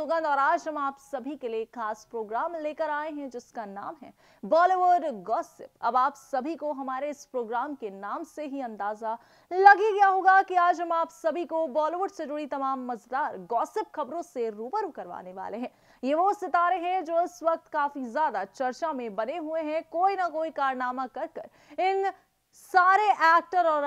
सुगंध और आज हम आप सभी के लिए खास प्रोग्राम लेकर आए हैं, जिसका नाम है बॉलीवुड गॉसिप। अब आप सभी को हमारे इस प्रोग्राम के नाम से ही अंदाज़ा लग ही गया होगा कि आज हम आप सभी को बॉलीवुड से जुड़ी तमाम मज़ेदार गॉसिप खबरों से रूबरू करवाने वाले हैं। ये वो सितारे हैं जो इस वक्त काफ़ी ज़्यादा चर्चा में बने हुए हैं। कोई ना कोई कारनामा कर कर इन सारे एक्टर और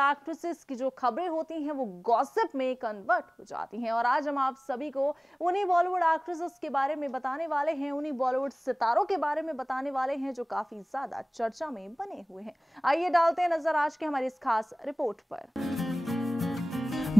एक्ट्रेसेस की जो खबरें होती हैं, वो गॉसिप में कन्वर्ट हो जाती हैं। और आज हम आप सभी को उन्हीं बॉलीवुड एक्ट्रेसेस के बारे में बताने वाले हैं, उन्हीं बॉलीवुड सितारों के बारे में बताने वाले हैं, जो काफ़ी ज़्यादा चर्चा में बने हुए हैं। आइए डालते हैं नज़र आज के हमारी इस खास रिपोर्ट पर।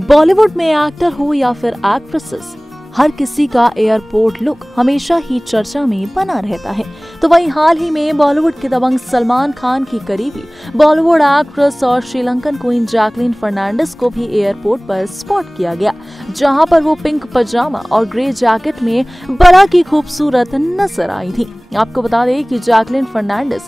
बॉलीवुड में एक्टर हो या फिर एक्ट्रेसेस, हर किसी का एयरपोर्ट लुक हमेशा ही चर्चा में बना रहता है। तो वहीं हाल ही में बॉलीवुड के दबंग सलमान खान की करीबी बॉलीवुड एक्ट्रेस और श्रीलंकन क्वीन जैकलिन फर्नांडिस को भी एयरपोर्ट पर स्पॉट किया गया, जहाँ पर वो पिंक पजामा और ग्रे जैकेट में बड़ा की खूबसूरत नज़र आई थी। आपको बता दें कि जैकलिन फर्नांडिस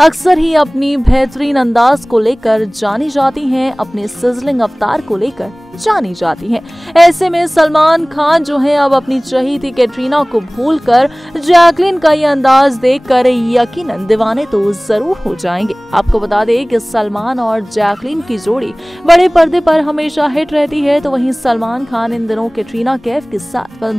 अक्सर ही अपनी बेहतरीन अंदाज को लेकर जानी जाती हैं, अपने सिजलिंग अवतार को लेकर जानी जाती हैं। ऐसे में सलमान खान जो है, अब अपनी चहीती कैटरीना को भूलकर जैकलिन का ये अंदाज देखकर यकीनन दीवाने तो ज़रूर हो जाएँगे। आपको बता दें कि सलमान और जैकलिन की जोड़ी बड़े पर्दे पर हमेशा हिट रहती है तो वहीं सलमान खान इन दिनों कैटरीना कैफ के साथ फ़िल्म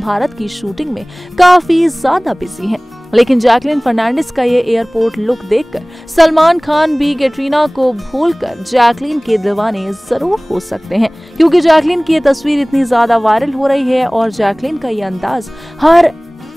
भारत की शूटिंग में काफ़ी ज़्यादा बिज़ी हैं। लेकिन जैकलिन फर्नांडिस का ये एयरपोर्ट लुक देखकर सलमान खान भी कैटरीना को भूलकर जैकलिन के दीवाने ज़रूर हो सकते हैं, क्योंकि जैकलिन की ये तस्वीर इतनी ज़्यादा वायरल हो रही है और जैकलिन का ये अंदाज हर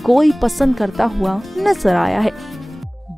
कोई पसंद करता हुआ नज़र आया है।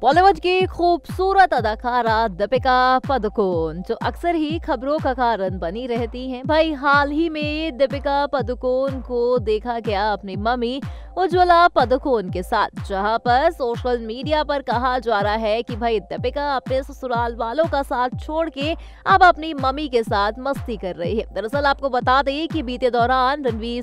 बॉलीवुड की खूबसूरत अदाकारा दीपिका पदुकोण, जो अक्सर ही खबरों का कारण बनी रहती हैं। भाई, हाल ही में दीपिका पदुकोण को देखा गया अपनी मम्मी उज्ज्वला पदुकोण के साथ, जहाँ पर सोशल मीडिया पर कहा जा रहा है कि भाई दीपिका अपने ससुराल वालों का साथ छोड़ के अब अपनी मम्मी के साथ मस्ती कर रही है। दरअसल आपको बता दें कि बीते दौरान रणवीर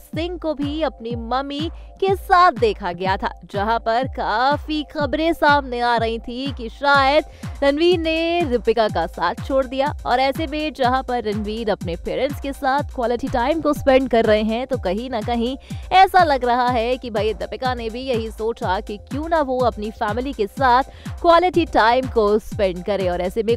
सिंह को भी अपनी मम्मी के साथ देखा गया था, जहाँ पर काफ़ी खबरें सामने आ रही थी कि शायद रणवीर ने दीपिका का साथ छोड़ दिया। और ऐसे में जहाँ पर रणवीर अपने पेरेंट्स के साथ क्वालिटी टाइम को स्पेंड कर रहे हैं तो कहीं ना कहीं ऐसा लग रहा है कि भाई दीपिका ने भी यही सोचा कि क्यों ना वो अपनी फैमिली के साथ क्वालिटी टाइम को स्पेंड करे। और ऐसे में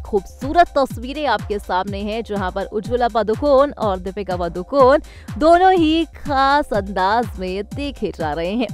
खूबसूरत तस्वीरें आपके सामने हैं, जहाँ पर उज्ज्वला पदुकोण और दीपिका पदुकोण दोनों ही खास अंदाज में देखे जा रहे हैं।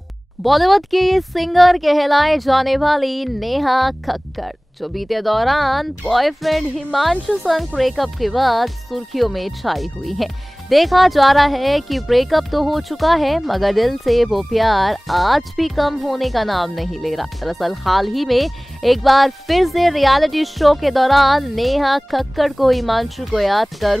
बॉलीवुड की सिंगर कहलाए जाने वाली नेहा खक्कर, जो बीते दौरान बॉयफ्रेंड हिमांशु संग ब्रेकअप के बाद सुर्खियों में छाई हुई है। देखा जा रहा है कि ब्रेकअप तो हो चुका है, मगर दिल से वो प्यार आज भी कम होने का नाम नहीं ले रहा। दरअसल हाल ही में एक बार फिर से रियलिटी शो के दौरान नेहा कक्कड़ को हिमांशु को याद कर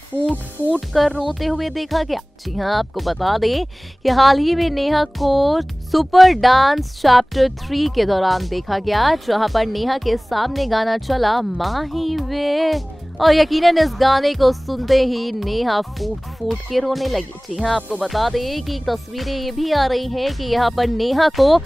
फूट फूट कर रोते हुए देखा गया। जी हाँ आपको बता दें कि हाल ही में नेहा को सुपर डांस चैप्टर थ्री के दौरान देखा गया, जहाँ पर नेहा के सामने गाना चला, माही वे। और यकीनन इस गाने को सुनते ही नेहा फूट फूट के रोने लगी। जी हाँ आपको बता दें कि तस्वीरें ये भी आ रही हैं कि यहाँ पर नेहा को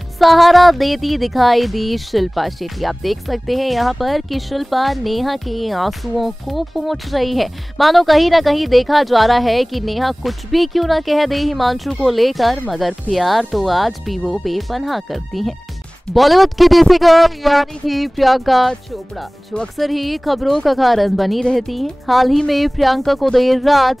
सहारा देती दिखाई दी शिल्पा शेट्टी। आप देख सकते हैं यहाँ पर कि शिल्पा नेहा के आंसुओं को पहुँच रही है। मानो कहीं ना कहीं देखा जा रहा है कि नेहा कुछ भी क्यों ना कह दे हिमांशु को लेकर, मगर प्यार तो आज भी वो बेपनाह करती हैं। बॉलीवुड की देसी गर्ल यानी कि प्रियंका चोपड़ा। जो अक्सर ही खबरों का कारण बनी रहती हैं। हाल ही में प्रियंका को देर रात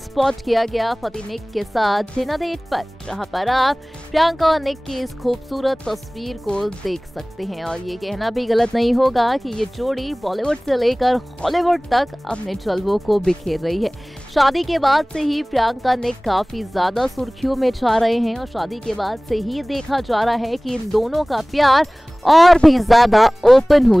स्पॉट किया गया फती निक के साथ डिनर डेट पर, जहाँ पर आप प्रियंका और निक की इस खूबसूरत तस्वीर को देख सकते हैं। और ये कहना भी गलत नहीं होगा कि ये जोड़ी बॉलीवुड से लेकर हॉलीवुड तक अपने जलवों को बिखेर रही है। शादी के बाद से ही प्रियंका निक काफ़ी ज़्यादा सुर्खियों में छा रहे हैं और शादी के बाद से ही देखा जा रहा है कि इन दोनों का प्यार और भी ज़्यादा ओपन हो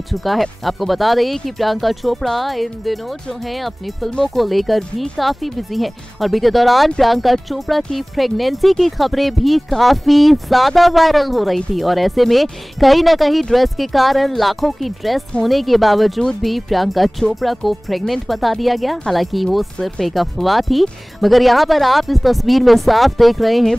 चुका है। आपको बता दें कि प्रियंका चोपड़ा इन दिनों जो हैं, अपनी फ़िल्मों को लेकर भी काफ़ी बिज़ी हैं। और बीते दौरान प्रियंका चोपड़ा की प्रेगनेंसी की खबरें भी काफ़ी ज़्यादा वायरल हो रही थी। और ऐसे में कहीं ना कहीं ड्रेस के कारण लाखों की ड्रेस होने के बावजूद भी प्रियंका चोपड़ा को प्रेग्नेंट बता दिया गया। हालाँकि वो सिर्फ़ एक अफवाह थी, मगर यहाँ पर आप इस तस्वीर में साफ़ देख रहे हैं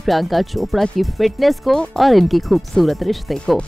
प्रियंका चोपड़ा की फिटनेस को और इनकी खूबसूरत रिश्ते को।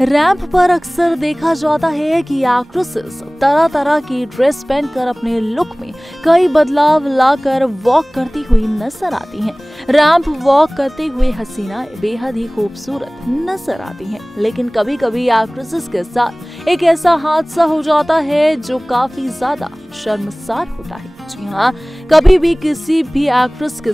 रैंप पर अक्सर देखा जाता है कि एक्ट्रेसेस तरह तरह की ड्रेस पहनकर अपने लुक में कई बदलाव लाकर वॉक करती हुई नज़र आती हैं। रैंप वॉक करते हुए हसीना बेहद ही खूबसूरत नज़र आती हैं। लेकिन कभी कभी एक्ट्रेसेस के साथ एक ऐसा हादसा हो जाता है जो काफ़ी ज़्यादा शर्मसार होता है जी हाँ कभी भी किसी भी एक्ट्रेस के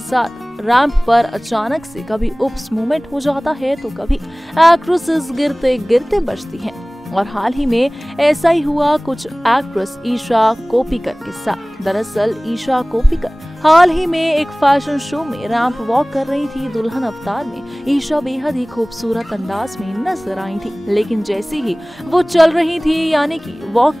साथ रैंप पर अचानक से कभी उप्स मूवमेंट हो जाता है तो कभी एक्ट्रेसेस गिरते गिरते बचती हैं। और हाल ही में ऐसा ही हुआ कुछ एक्ट्रेस ईशा कोपिकर के साथ। दरअसल ईशा कोपिकर हाल ही में एक फ़ैशन शो में रैंप वॉक कर रही थी। दुल्हन अवतार में ईशा बेहद ही खूबसूरत अंदाज में नज़र आई थी। लेकिन जैसे ही वो चल रही थी, यानी कि वॉक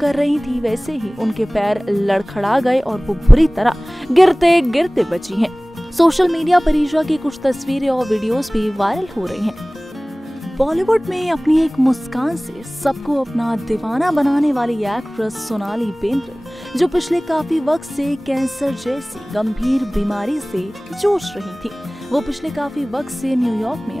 कर रही थी, वैसे ही उनके पैर लड़खड़ा गए और वो बुरी तरह गिरते गिरते बची हैं। सोशल मीडिया पर ईशा की कुछ तस्वीरें और वीडियोस भी वायरल हो रही हैं। बॉलीवुड में अपनी एक मुस्कान से सबको अपना दीवाना बनाने वाली एक्ट्रेस सोनाली बेंद्र, जो पिछले काफ़ी वक्त से कैंसर जैसी गंभीर बीमारी से जूझ रही थी। वो पिछले काफ़ी वक्त से न्यूयॉर्क में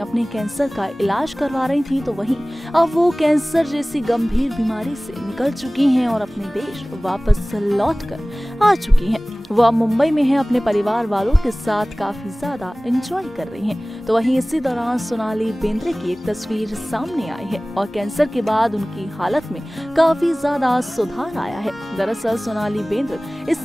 अपने कैंसर का इलाज करवा रही थी तो वहीं अब वो कैंसर जैसी गंभीर बीमारी से निकल चुकी हैं और अपने देश वापस लौट कर आ चुकी हैं वो अब मुंबई में है, अपने परिवार वालों के साथ काफ़ी ज़्यादा एंजॉय कर रही हैं। तो वहीं इसी दौरान सोनाली बेंद्रे की एक तस्वीर सामने आई है और कैंसर के बाद उनकी हालत में काफ़ी ज़्यादा सुधार आया है दरअसल सोनाली बेंद्रे इस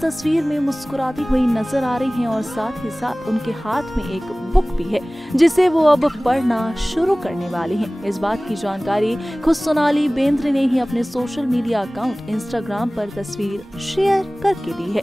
तस्वीर में मुस्कुराती हुई नज़र आ रही हैं और साथ ही साथ उनके हाथ में एक बुक भी है, जिसे वो अब पढ़ना शुरू करने वाली हैं। इस बात की जानकारी खुद सोनाली बेंद्रे ने ही अपने सोशल मीडिया अकाउंट इंस्टाग्राम पर तस्वीर शेयर करके दी है।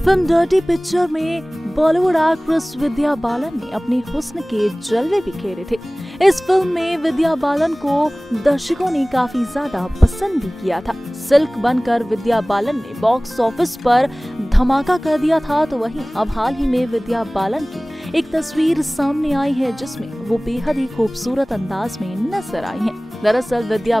फ़िल्म डर्टी पिक्चर में बॉलीवुड एक्ट्रेस विद्या बालन ने अपने हुस्न के जलवे बिखेरे थे। इस फ़िल्म में विद्या बालन को दर्शकों ने काफ़ी ज़्यादा पसंद भी किया था। सिल्क बनकर विद्या बालन ने बॉक्स ऑफ़िस पर धमाका कर दिया था तो वहीं अब हाल ही में विद्या बालन की एक तस्वीर सामने आई है जिसमें वो बेहद ही खूबसूरत अंदाज में नज़र आई हैं। दरअसल विद्या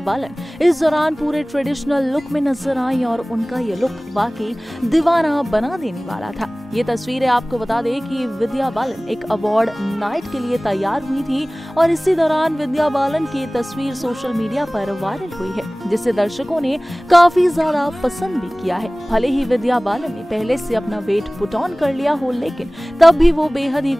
बालन इस दौरान पूरे ट्रेडिशनल लुक में नज़र आई और उनका ये लुक वाकई दीवाना बना देने वाला था ये तस्वीरें आपको बता दें कि विद्या बालन एक अवार्ड नाइट के लिए तैयार हुई थी और इसी दौरान विद्या बालन की तस्वीर सोशल मीडिया पर वायरल हुई है जिसे दर्शकों ने काफ़ी ज़्यादा पसंद भी किया है। भले ही विद्या बालन ने पहले से अपना वेट पुट ऑन कर लिया हो, लेकिन तब भी वो बेहद ही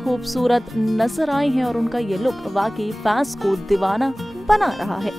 खूबसूरत नज़र आई हैं और उनका ये लुक वाकई फैंस को दीवाना बना रहा है।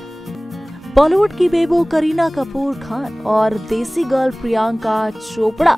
बॉलीवुड की बेबो करीना कपूर खान और देसी गर्ल प्रियंका चोपड़ा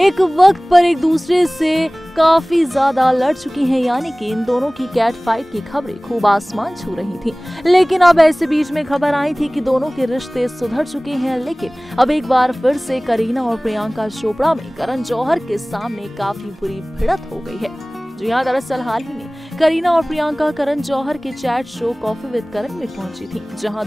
एक वक्त पर एक दूसरे से काफ़ी ज़्यादा लड़ चुकी हैं, यानी कि इन दोनों की कैट फाइट की खबरें खूब आसमान छू रही थी। लेकिन अब ऐसे बीच में खबर आई थी कि दोनों के रिश्ते सुधर चुके हैं, लेकिन अब एक बार फिर से करीना और प्रियंका चोपड़ा में करण जौहर के सामने काफ़ी बुरी भिड़त हो गई है। जो यहाँ दरअसल हाल ही में करीना और प्रियंका करण जौहर के chat show coffee with Karan में पहुँची थी, जहाँ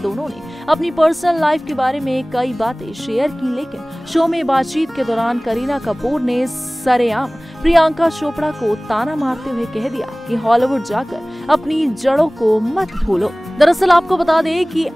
दोनों ने अपनी पर्सनल लाइफ के बारे में कई बातें शेयर की, लेकिन शो में बातचीत के दौरान करीना कपूर ने सरेआम प्रियंका चोपड़ा को ताना मारते हुए कह दिया कि हॉलीवुड जाकर अपनी जड़ों को मत भूलो। दरअसल आपको बता दें कि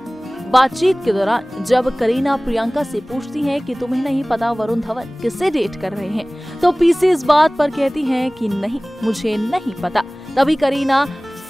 बातचीत के दौरान जब करीना प्रियंका से पूछती हैं कि तुम्हें नहीं पता वरुण धवन किससे डेट कर रहे हैं तो पीसी इस बात पर कहती हैं कि नहीं, मुझे नहीं पता। तभी करीना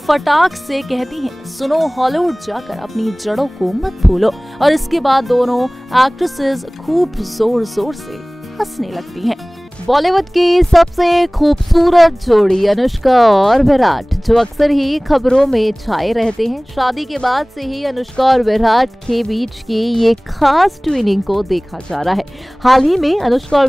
फटाक से कहती हैं, सुनो हॉलीवुड जाकर अपनी जड़ों को मत भूलो। और इसके बाद दोनों एक्ट्रेसेस खूब ज़ोर ज़ोर से हंसने लगती हैं। बॉलीवुड की सबसे खूबसूरत जोड़ी अनुष्का और विराट, जो अक्सर ही खबरों में छाए रहते हैं। शादी के बाद से ही अनुष्का और विराट के बीच की ये खास ट्विनिंग को देखा जा रहा है। हाल ही में अनुष्का और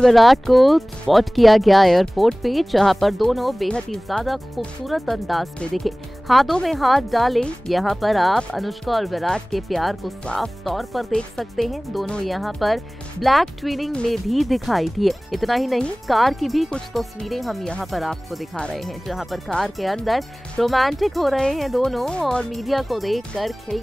विराट को स्पॉट किया गया एयरपोर्ट पे, जहाँ पर दोनों बेहद ही ज़्यादा खूबसूरत अंदाज में दिखे। हाथों में हाथ डाले। यहाँ पर आप अनुष्का और विराट के प्यार को साफ़ तौर पर देख सकते हैं। दोनों यहाँ पर ब्लैक ट्विनिंग में भी दिखाई दिए। इतना ही नहीं, कार की भी कुछ तस्वीरें हम यहाँ पर आपको दिखा रहे हैं, जहाँ पर कार के अंदर रोमांटिक हो रहे हैं दोनों और मीडिया को देखकर खिल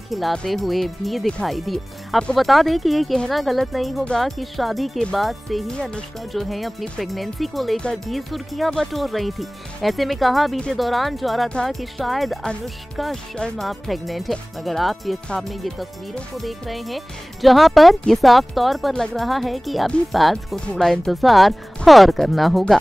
खिलाते हुए भी दिखाई दिए। आपको बता दें कि ये कहना गलत नहीं होगा कि शादी के बाद से ही अनुष्का जो है अपनी प्रेगनेंसी को लेकर भी सुर्खियाँ बटोर रही थी। ऐसे में कहा, बीते दौरान जा रहा था कि शायद अनुष्का शर्मा प्रेग्नेंट है। मगर आप ये सामने ये तस्वीरों को देख रहे हैं, जहाँ पर ये साफ़ तौर पर लग रहा है कि अभी फैंस को थोड़ा इंतज़ार और करना होगा।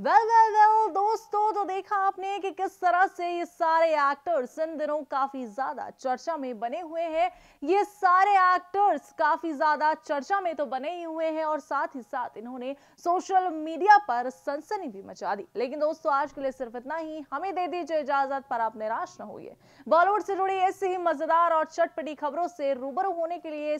वेल वेल वेल दोस्तों तो देखा आपने कि किस तरह से ये सारे एक्टर्स इन दिनों काफ़ी ज़्यादा चर्चा में बने हुए हैं। ये सारे एक्टर्स काफ़ी ज़्यादा चर्चा में तो बने ही हुए हैं और साथ ही साथ इन्होंने सोशल मीडिया पर सनसनी भी मचा दी। लेकिन दोस्तों, आज के लिए सिर्फ़ इतना ही। हमें दे दीजिए इजाज़त पर आप निराश न होइए। बॉलीवुड से जुड़ी ऐसी ही मज़ेदार और चटपटी खबरों से रूबरू होने के लिए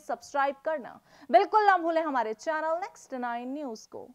सब्सक्राइब करना बिल्कुल ना भूलें हमारे चैनल नेक्स्ट नाइन न्यूज़ को।